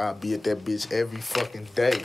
I'll be at that bitch every fucking day.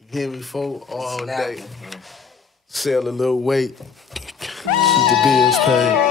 You hear me, folk? All day. Sell a little weight. Keep the bills paid.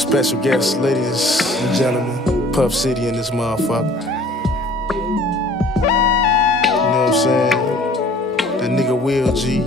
Special guests, ladies and gentlemen. Puff City in this motherfucker. You know what I'm saying? That nigga Will G.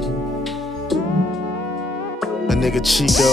That nigga Chico.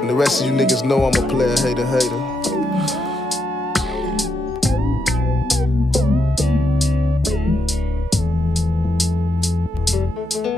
And the rest of you niggas know I'm a player, hater, hater.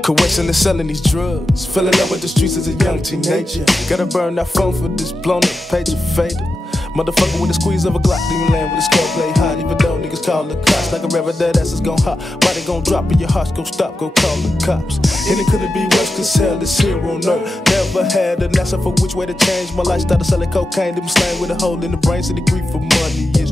Coercing and selling these drugs. Fell in love with the streets as a young teenager. Gotta burn that phone for this blown up page of fader. Motherfucker with the squeeze of a Glock, leaving land with a skull play hot. Even though niggas call the cops like a river, that ass is gon' hot. Body gon' drop and your heart's gon' stop, go call the cops. And it couldn't be worse, cause hell is here on earth. Never had an answer for which way to change my life. lifestyle. Selling cocaine, them slang with a hole in the brain, so the grief for money is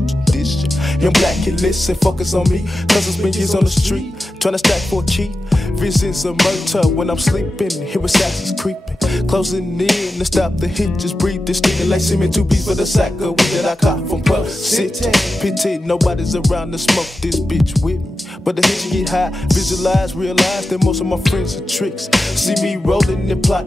tradition. Young black kid, listen, focus on me. Cause it's been years on the street, trying to stack for key. Visions of murder when I'm sleeping. Hear assassins creeping, closing in to stop the hit. Just breathe this nigga like cement two beats for the sack of weed that I caught from Puff City. Pity, nobody's around to smoke this bitch with me. But the hit get high, visualize, realize that most of my friends are tricks. See me rolling in plot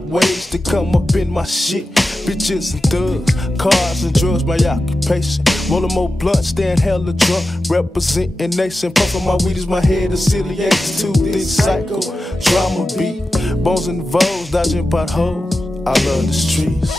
ways to come up in my shit. Bitches and thugs, cars and drugs, my occupation. Rolling more blunt, staying hella drunk, representing nation. Puffin' my weed is my head, a silly attitude, this cycle. Drama beat, bones and vows, dodging potholes. I love the streets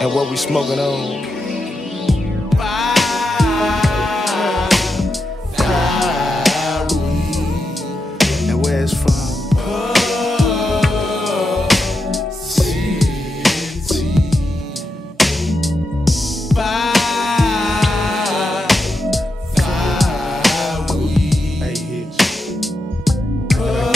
and what we smoking on.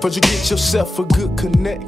But you get yourself a good connect.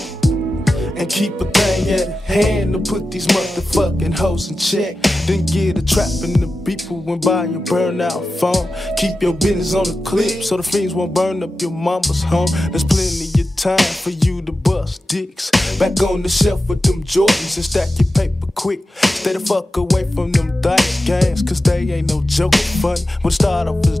And keep a thing at hand to put these motherfucking hoes in check. Then get a trap in the people when buy your burnout phone. Keep your business on the clip so the fiends won't burn up your mama's home. There's plenty of time for you to bust dicks. Back on the shelf with them Jordans and stack your paper quick. Stay the fuck away from them dice games, cause they ain't no joke fun. When start off as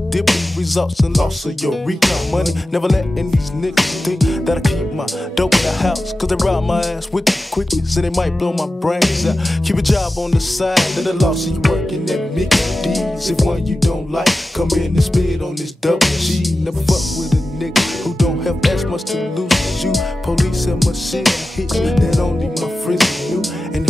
dipping results and loss of your recon money. Never letting these niggas think that I keep my dope in the house, cause they rob my ass with the quickness and they might blow my brains out. Keep a job on the side, loss of you working at Mickey D's. If one you don't like, come in and spit on this double G. Never fuck with a nigga who don't have as much to lose as you. Police and my shit hits that only my friends knew. And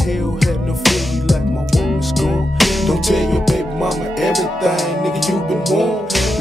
hell had no feeling like my woman's gone. Don't tell your baby mama everything, nigga.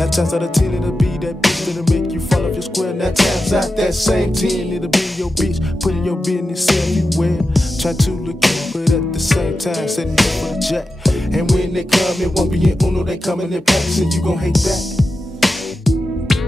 Nine times out of ten, it'll be that bitch that'll make you fall off your square. Nine times out that same ten, it'll be your bitch putting your business everywhere. Try to look cute, but at the same time, setting up for the jack. And when they come, it won't be in Uno, they coming in packs, and you gon' hate that.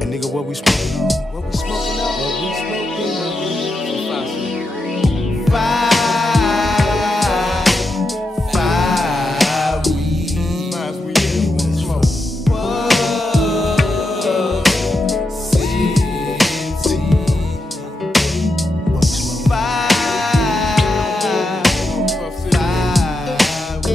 And nigga, what we smoking on? What we smoking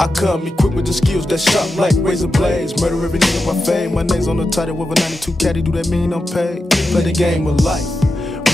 I come equipped with the skills that sharp like razor blades. Murder every nigga by fame. My name's on the title with a 92 caddy. Do that mean I'm paid? Play the game of life.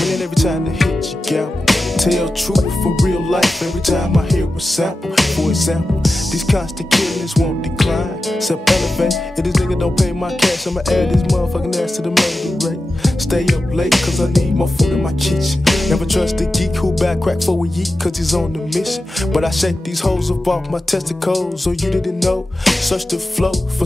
Winning every time the hit you gamble. Tell truth for real life every time I hear a sample. For example, these constant killings won't decline. Except elevate. If this nigga don't pay my cash, I'ma add this motherfucking ass to the murder rate. Stay up late cause I need more food in my kitchen. Never trust a geek who back crack for a yeet cause he's on the mission. But I shake these hoes up off my testicles, so you didn't know. Search the flow for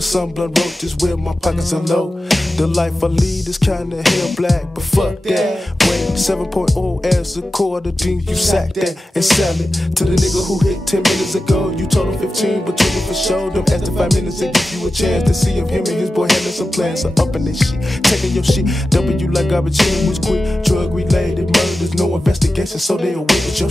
some blood roaches where my pockets are low. The life I lead is kinda hell black, but fuck that. Wait, 7.0 as a quarter, then you sack that and sell it to the nigga who hit 10 minutes ago. You told him 15, but you for sure. Them extra 5 minutes to give you a chance to see if him and his boy having some plans. So up in this shit, taking your shit, dumping you like garbage in was quick. Drug related murders, no investigation, so they away with your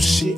shit.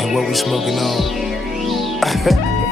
And what we smoking on?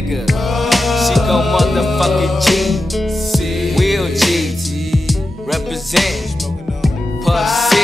nigga. She go motherfucking G. Will G. Represent Puff C.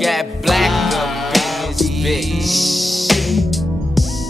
Got black up in this bitch.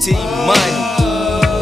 T Money.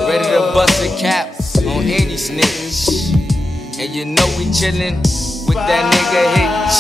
Ready to bust a cap on any snitch. And you know we chillin' with that nigga Hitch.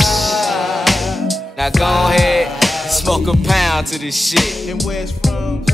Now go ahead smoke a pound to this shit. And where it's from?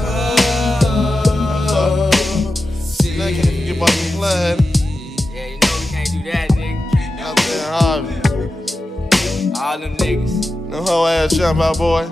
All them niggas, Them hoe ass jumbo boy.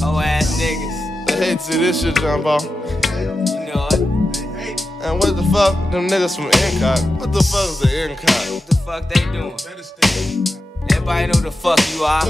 hoe ass niggas. They hate to see this shit jumbo. You know it. And what the fuck? Them niggas from Incot. What the fuck is the Incot? What the fuck they doing? Everybody know the fuck you are.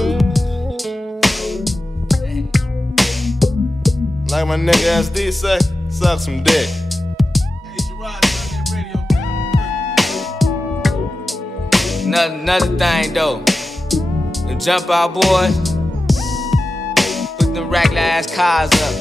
Like my nigga SD say, suck some dick. Another, another thing though. Jump out boys. Put them regular ass cars up.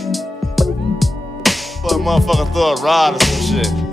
Fuck motherfucker throw a rod or some shit.